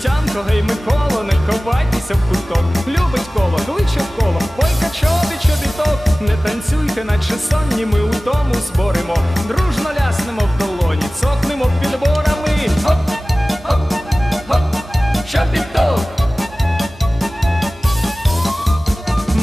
Тетянко, гей, Миколо, не ховайтеся в куток. Любить коло, кличе в коло, пойка чобі чобіток. Не танцюйте, наче сонні, ми у тому зборемо. Дружно ляснемо в долоні, цокнемо підборами. Гоп, гоп, гоп, чобіток.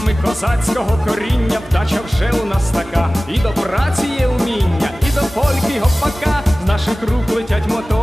Ми козацького коріння, вдача вже у нас така. І до праці є уміння, і до польки гопака. З наших рук летять мотори,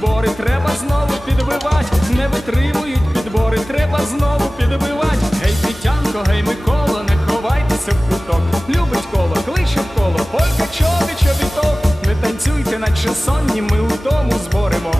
підбори, треба знову підбивать, не витримують підбори, треба знову підбивать. Гей, Пітянко, гей, Миколо, не ховайтеся в куток. Любить коло, кличе в коло, полька чобі чобіток. Не танцюйте, наче сонні, ми у тому зборемо.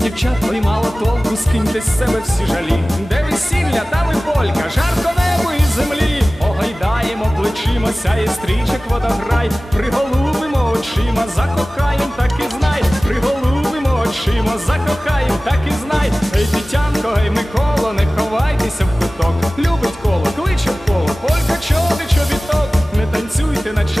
Дівчат ой мало толку, скиньте з себе всі жалі. Де весілля, там і полька, жарко небо і землі. Огайдаємо плечима, сяє стрічок водограй, приголубимо очима, закохаєм, так і знай, приголубимо очима, закохаєм, так і знай. Ей, Тетянко, гей, Миколо, не ховайтеся в куток. Любить коло, кличе в коло, полька чоби чобіток. Не танцюйте, наче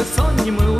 сонні, ми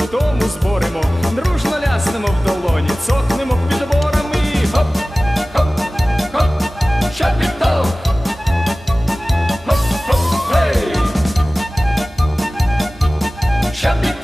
Chubby